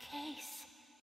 case.